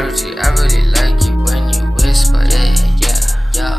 Baruti, I really like it when you whisper, yeah, yeah, yeah.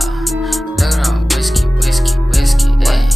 Look at around, whiskey, whiskey, whiskey, hey,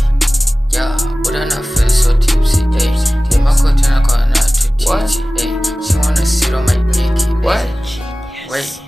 yeah. Wouldn't I feel so tipsy, hey? Yeah, my tena kwa na tutichi, hey. She wanna sit on my dicky, What? hey. Wait,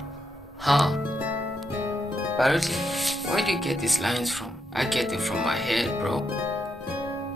huh? Baruti, where do you get these lines from? I get them from my head, bro.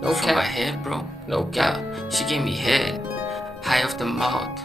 No From my head, bro. No cap. Yeah, she gave me head, high off the mouth.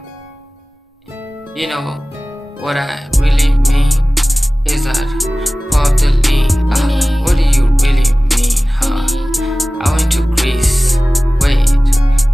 You know, what I really mean is that pop the lean. Ah, what do you really mean, huh? I went to Greece. Wait,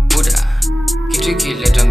Buddha, get kitu kiletanga friction,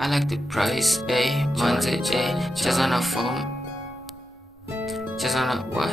I like the price eh. Manze eh. Cheza na form. Cheza na what?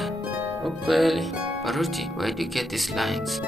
Ukweli. Baruti, where do you get these lines?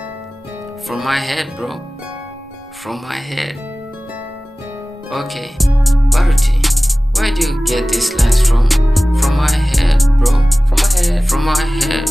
From my head, bro. From my head. Okay, Baruti, where do you get these lines from? From my head, bro. From my head. From my head,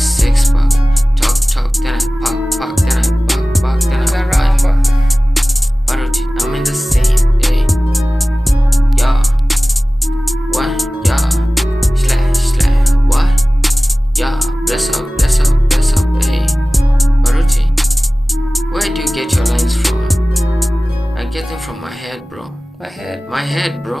from my head, bro. My head. My head, bro.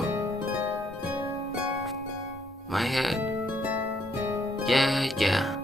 My head. Yeah, yeah.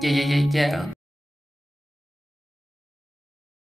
Yeah, yeah, yeah, yeah.